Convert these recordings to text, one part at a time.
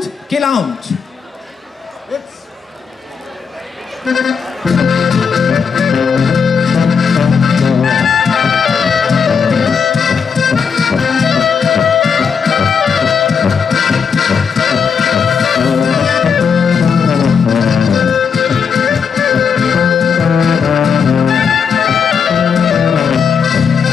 gut gelaunt. Jetzt.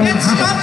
一番